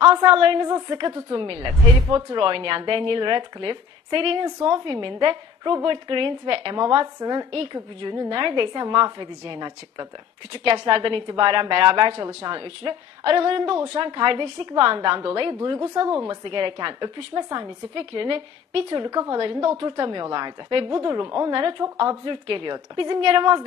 Asalarınızı sıkı tutun millet. Harry Potter oynayan Daniel Radcliffe serinin son filminde Robert Grint ve Emma Watson'ın ilk öpücüğünü neredeyse mahvedeceğini açıkladı. Küçük yaşlardan itibaren beraber çalışan üçlü aralarında oluşan kardeşlik bağından dolayı duygusal olması gereken öpüşme sahnesi fikrini bir türlü kafalarında oturtamıyorlardı. Ve bu durum onlara çok absürt geliyordu. Bizim yaramaz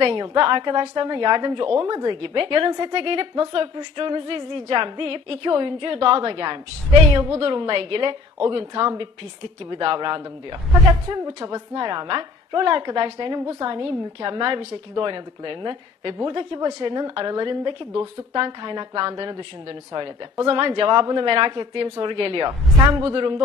Daniel da arkadaşlarına yardımcı olmadığı gibi yarın sete gelip nasıl öpüştüğünüzü izleyeceğim deyip iki oyuncuyu daha da germiş. Daniel bu durumla ilgili o gün tam bir pislik gibi davrandım diyor. Fakat tüm bu çabasına rağmen rol arkadaşlarının bu sahneyi mükemmel bir şekilde oynadıklarını ve buradaki başarının aralarındaki dostluktan kaynaklandığını düşündüğünü söyledi. O zaman cevabını merak ettiğim soru geliyor. Sen bu durumda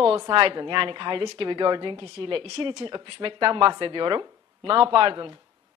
olsaydın yani kardeş gibi gördüğün kişiyle işin için öpüşmekten bahsediyorum. Ne yapardın?